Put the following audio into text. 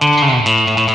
Bye.